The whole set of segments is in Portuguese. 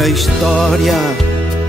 a história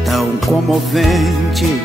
tão comovente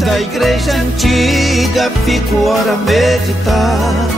da igreja antiga, fico ora a meditar.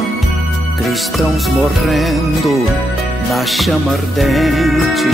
Cristãos morrendo na chama ardente,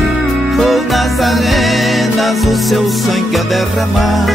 ou nas arenas o seu sangue a derramar.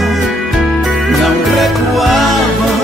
Não recuavam,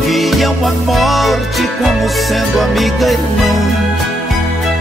viam a morte como sendo amiga irmã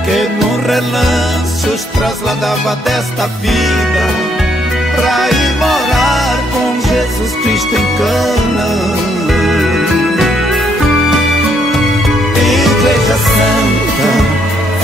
que num relance os trasladava desta vida para ir morar com Jesus Cristo em Cana. Igreja Santa,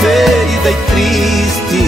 ferida e triste,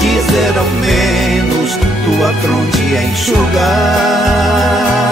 dizer ao menos tua fronte enxugar.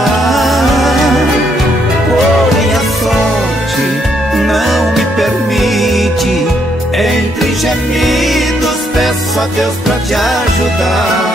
Deus pra te ajudar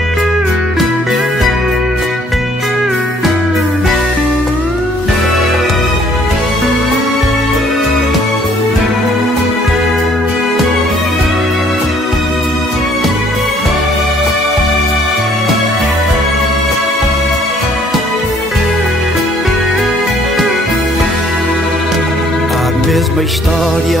mesma história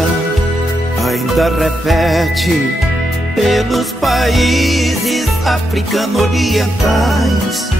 ainda repete pelos países africano-orientais,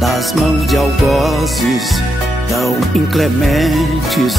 das mãos de algozes tão inclementes.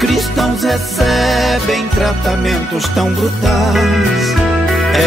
Cristãos recebem tratamentos tão brutais.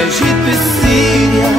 Egito e Síria,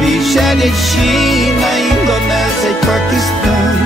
Nigéria e China, Indonésia e Paquistão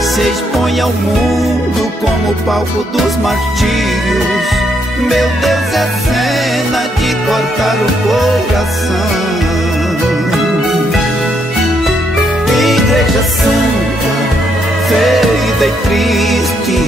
se expõe ao mundo como palco dos martírios. Meu Deus, é cena de cortar o coração. Igreja Santa, ferida e triste,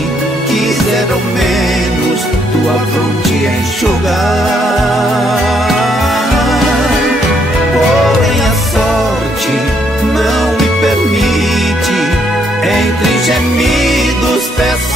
quiseram menos tua fronte enxugar.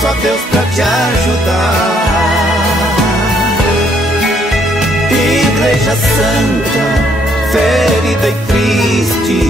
A Deus pra te ajudar Igreja Santa, ferida e triste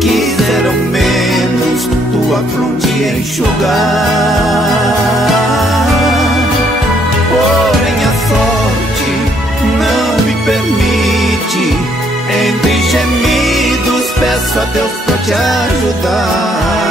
Quiseram menos tua fronte enxugar Porém a sorte não me permite Entre gemidos peço a Deus pra te ajudar.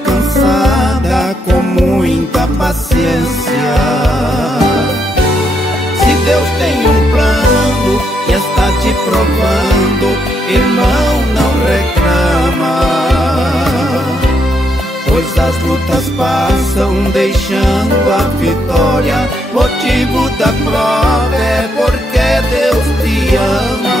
Passam deixando a vitória. Motivo da prova é porque Deus te ama.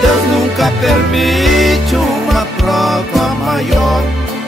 Deus nunca permite uma prova maior,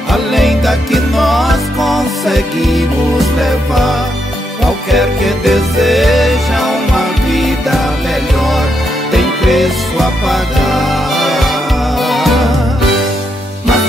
além da que nós conseguimos levar. Qualquer que deseja uma vida melhor tem preço a pagar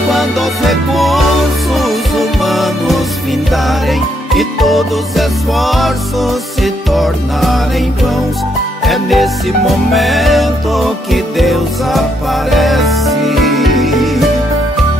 quando os recursos findarem e todos os esforços se tornarem vãos, é nesse momento que Deus aparece,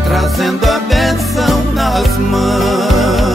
trazendo a benção nas mãos.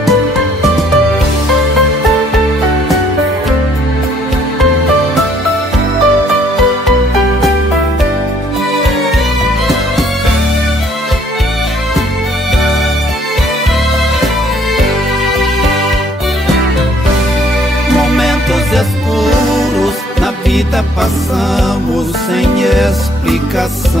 Vida passamos sem explicação.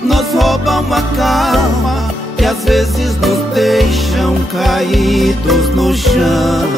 Nos roubam a calma e às vezes nos deixam caídos no chão.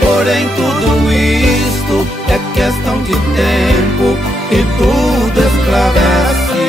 Porém, tudo isto é questão de tempo e tudo esclarece.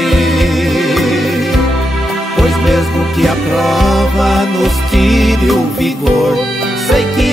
Pois mesmo que a prova nos tire o vigor,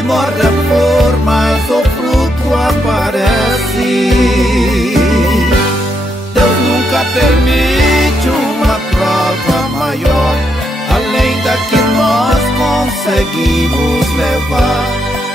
morre a flor, mas o fruto aparece. Deus nunca permite uma prova maior, além da que nós conseguimos levar.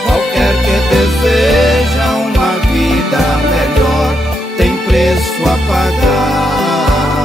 Qualquer que deseja uma vida melhor, tem preço a pagar.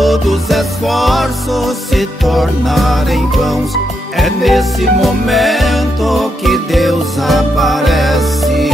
Todos os esforços se tornarem vãos, é nesse momento que Deus aparece,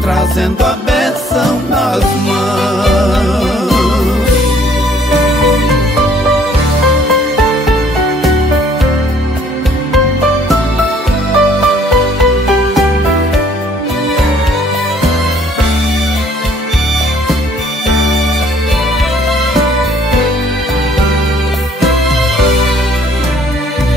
trazendo a benção nas mãos.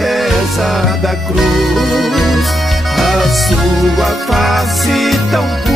Presa da cruz, a sua face tão pura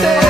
say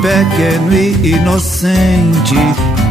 pequeno e inocente.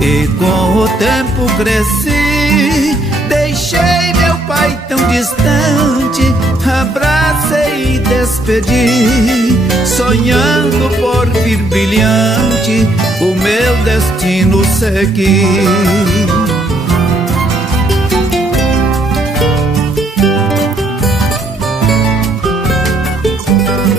E com o tempo cresci, deixei meu pai tão distante, abracei e despedi, sonhando por vir brilhante, o meu destino seguir.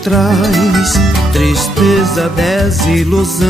Traz. Tristeza, desilusão,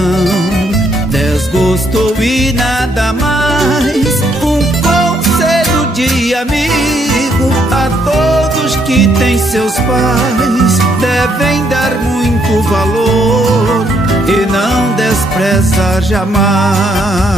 desgosto e nada mais. Um conselho de amigo a todos que têm seus pais. Devem dar muito valor e não desprezar jamais.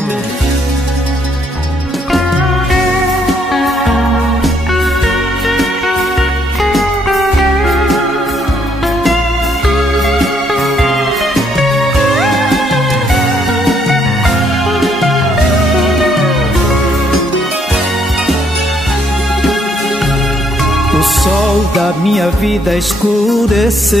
Da minha vida escureceu,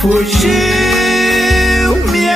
fugiu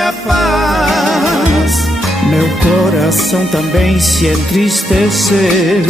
minha paz. Meu coração também se entristeceu,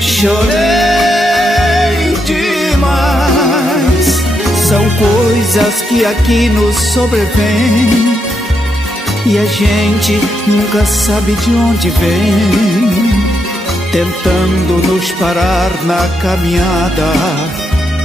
chorei demais. São coisas que aqui nos sobrevêm e a gente nunca sabe de onde vem tentando nos parar na caminhada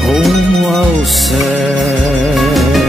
rumo ao céu.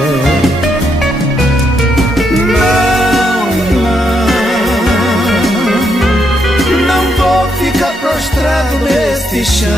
Neste chão.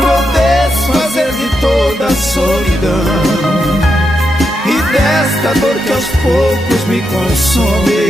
Vou desfazer de toda a solidão e desta dor que aos poucos me consome.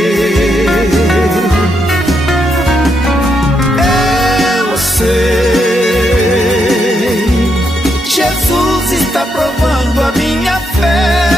sei. Jesus está provando a minha fé,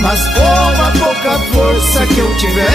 mas como há pouco força que eu tiver,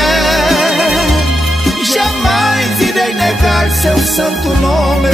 jamais negar seu santo nome.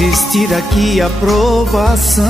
existir aqui a provação.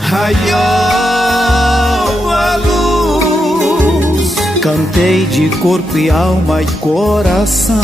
Raiou a cantei de corpo e alma e coração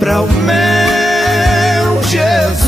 para o meu Jesus.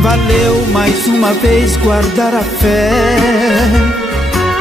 Valeu mais uma vez guardar a fé.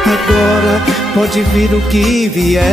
Agora pode vir o que vier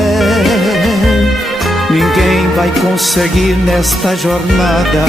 Ninguém vai conseguir nesta jornada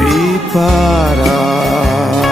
me parar.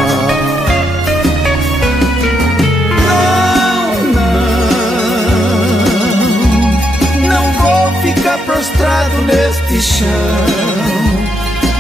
Ficar prostrado neste chão.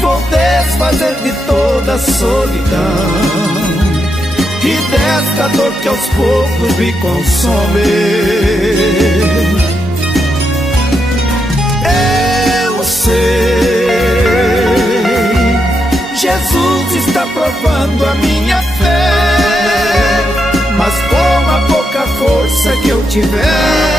Vou desfazer de toda a solidão e desta dor que aos poucos me consome. Jesus está provando a minha fé. Mas com a pouca força que eu tiver,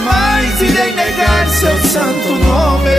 jamais irei negar seu santo nome.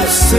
Eu sei,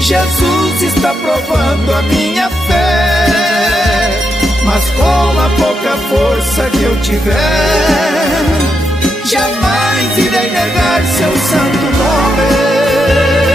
Jesus está provando a minha fé. Mas com a pouca força que eu tiver, jamais irei negar seu santo nome.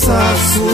cansaço,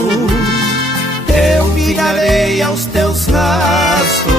eu mirarei aos teus rastros,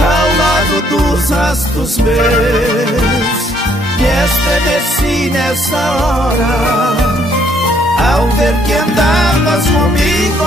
ao lado dos rastros meus. que estremeci nessa hora, ao ver que andavas comigo.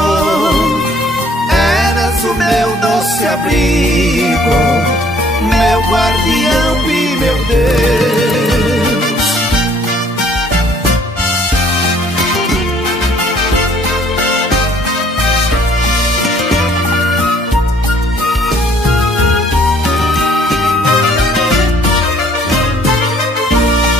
Eras o meu doce abrigo, meu guardião e meu Deus.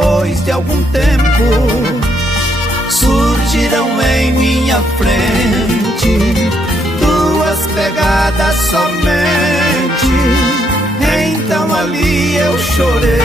depois de algum tempo, surgirão em minha frente duas pegadas somente. Então ali eu chorei,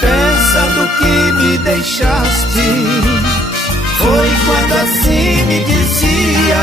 pensando que me deixaste. Foi quando assim me dizias: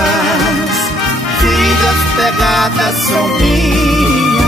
Filhas, pegadas são minhas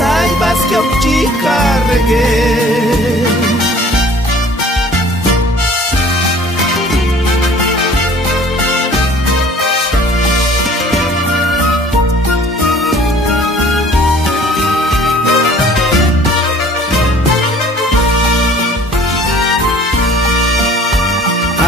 saibas que eu te carreguei.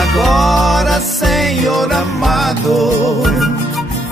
Agora, Senhor amado,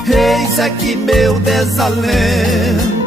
eis aqui meu desalento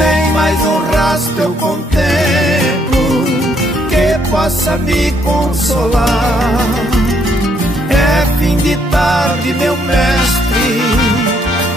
nem mais um rastro eu contemplo que possa me consolar. É fim de tarde, meu mestre,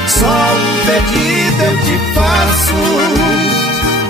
só um pedido eu te faço.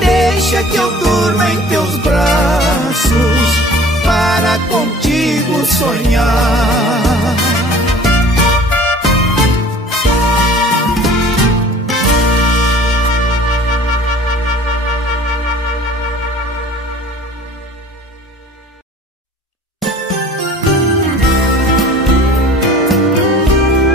Deixa que eu durma em teus braços para contigo sonhar.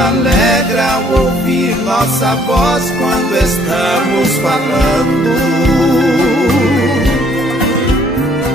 alegra ao ouvir nossa voz quando estamos falando.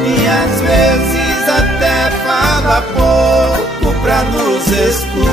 E às vezes até fala pouco pra nos escutar.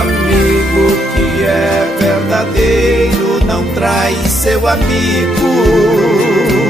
Amigo que é verdadeiro não trai seu amigo.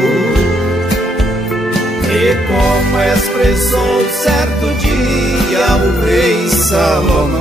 E como expressou certo dia o rei Salomão.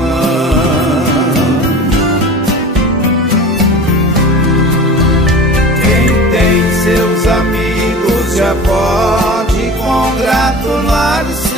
Quem tem seus amigos já pode congratular-se.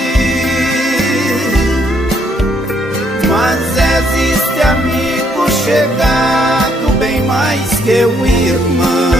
Mas existe amigo chegado bem mais que um irmão.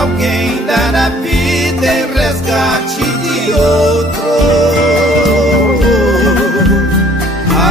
alguém dar a vida em resgate de outro.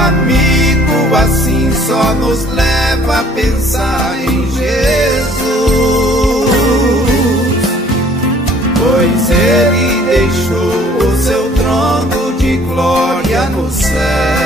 Amigo, assim só nos leva a pensar em Jesus, pois ele deixou o seu trono de glória no céu.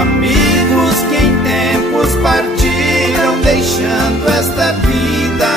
Amigos que em tempos partiram deixando esta vida.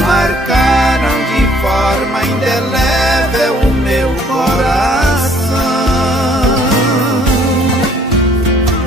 Marcaram de forma indelével o meu coração.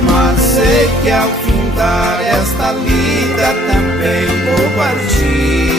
Mas sei que ao findar esta vida também vou partir.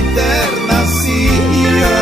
eterna Síria.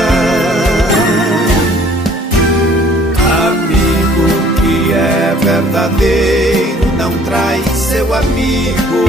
Amigo que é verdadeiro não trai seu amigo.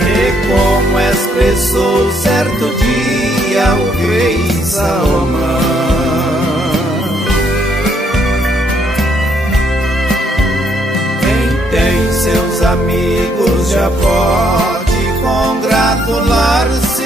E como expressou certo dia o rei Salomão. tem seus amigos de avó calcular-se.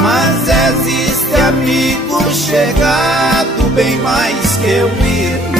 Mas existe amigo chegado bem mais que eu irmão.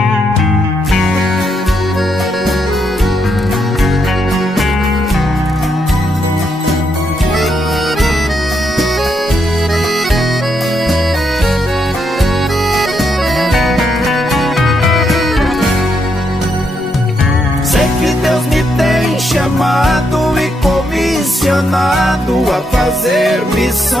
Fazer missões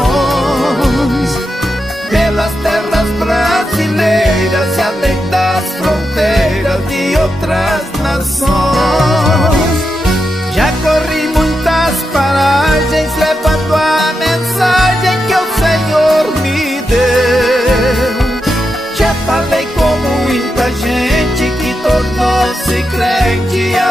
pelas terras brasileiras e além das fronteiras de outras nações.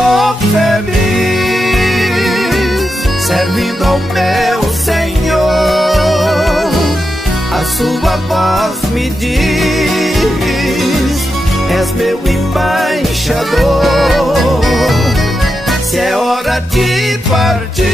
Sou feliz servindo ao meu Senhor. A sua voz me diz: És meu embaixador. Se é hora de partir,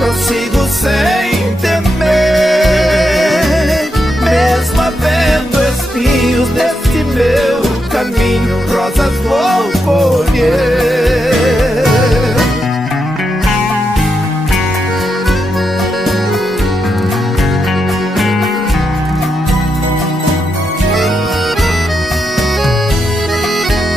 prossigo sem temer, mesmo havendo espinhos deste meu colher.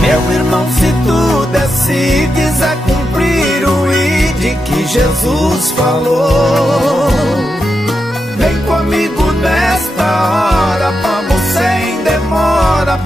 Meu irmão, se tu decides a cumprir o ide que Jesus falou,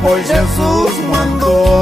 pois Jesus mandou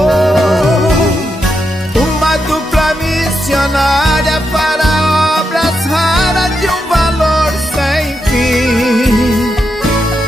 uma dupla missionária para obras raras de um valor sem fim.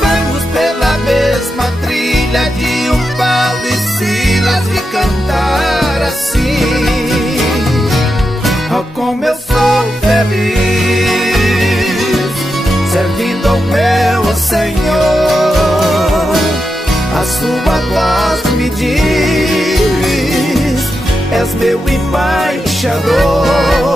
Vamos pela mesma trilha de um Paulo e Silas e cantar assim.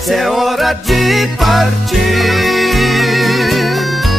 Se é hora de partir,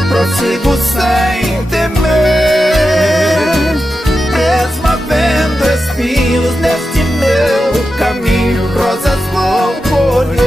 prossigo sem temer, mesmo havendo espinhos neste meu caminho, rosas vou colher.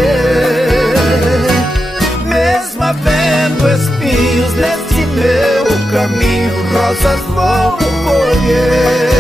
Mesmo havendo espinhos neste meu caminho, rosas vou colher.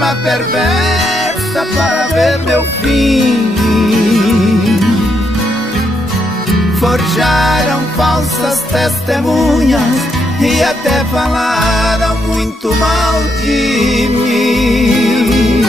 Forma perversa para ver meu fim. Forjaram falsas testemunhas e até falaram muito mal de mim.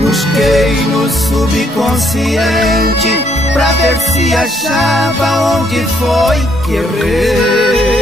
Busquei no subconsciente pra ver se achava onde foi que errei.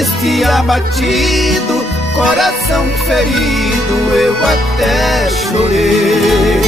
Triste abatido, coração ferido, eu até chorei.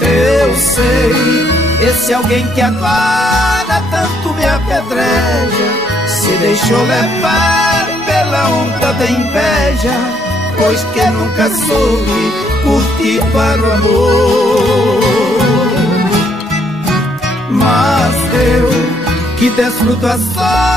Eu sei, esse alguém que agora tanto me apedreja, se deixou levar pela onda da inveja pois que nunca soube curti para o amor. Mas eu que desfruto a sombra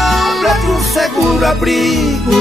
um seguro abrigo,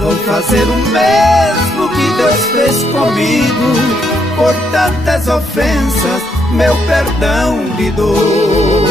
vou fazer o mesmo que Deus fez comigo. Por tantas ofensas, meu perdão lhe dou.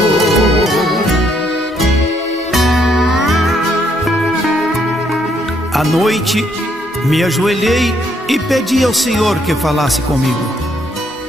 À noite, me ajoelhei e pedi ao Senhor que falasse comigo.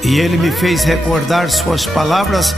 E ele me fez recordar suas palavras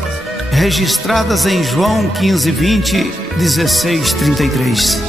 registradas em João 15, 20, 16, 33.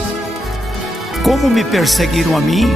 Como me perseguiram a mim,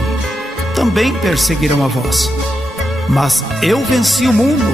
também perseguirão a vós. Mas eu venci o mundo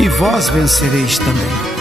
e vós vencereis também.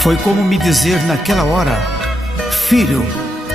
Foi como me dizer naquela hora: Filho,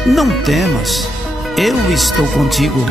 não temas, eu estou contigo.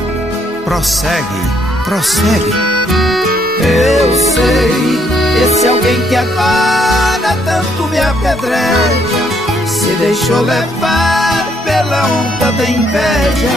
Prossegue, prossegue. Eu sei, esse alguém que agora tanto me apedreja, se deixou levar pela onda da inveja,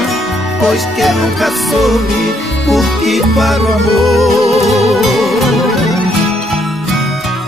pois que nunca soube curtir para o amor.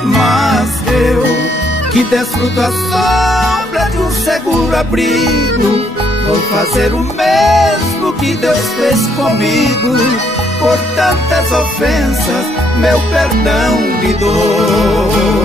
Mas eu, que desfruto a sombra de um seguro abrigo, vou fazer o mesmo que Deus fez comigo. Por tantas ofensas, meu perdão lhe dou.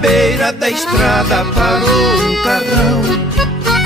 Beira da estrada parou um carrão.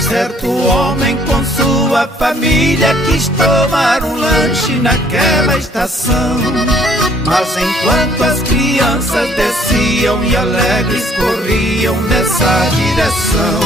Certo homem com sua família quis tomar um lanche naquela estação. Mas enquanto as crianças desciam e alegres corriam nessa direção,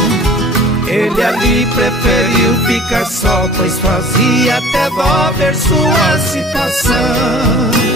ele ali preferiu ficar só, pois fazia até dó ver sua situação.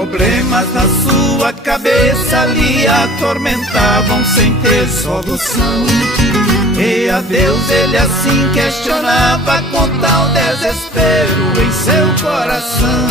Problemas na sua cabeça lhe atormentavam sem ter solução. E a Deus ele assim questionava com tal desespero em seu coração.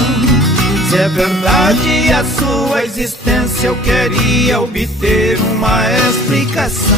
Se é verdade a sua existência, eu queria obter uma explicação.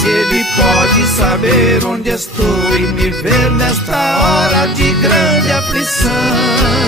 Se ele pode saber onde estou e me ver nesta hora de grande aflição.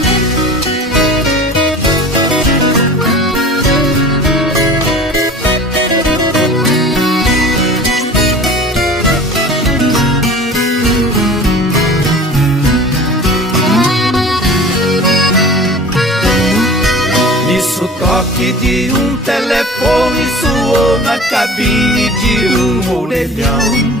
De um telefone soou na cabine de um orelhão.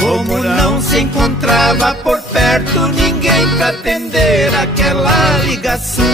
Como não se encontrava por perto ninguém para atender aquela ligação.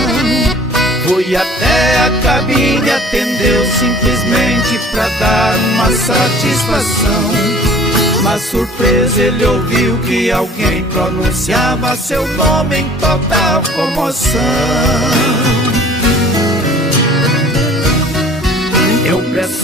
Fui até a cabine, atendeu simplesmente para dar uma satisfação. Mas surpresa ele ouviu que alguém pronunciava seu nome em total comoção.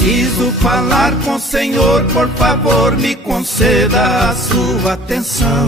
Preciso falar com o Senhor, por favor, me conceda a sua atenção.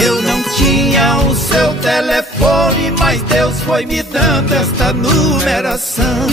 Eu não tinha o seu telefone, mas Deus foi me dando esta numeração.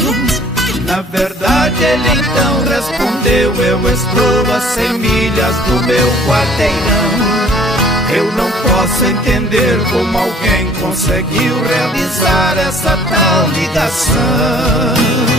Na verdade, ele então respondeu: Eu estou a cem milhas do meu quarteirão. Eu não posso entender como alguém conseguiu realizar essa tal ligação.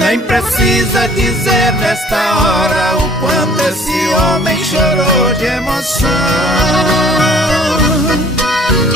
Nem precisa dizer nesta hora o quanto esse homem chorou de emoção.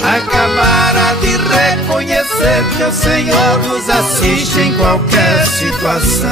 Acabara de reconhecer que o Senhor nos assiste em qualquer situação.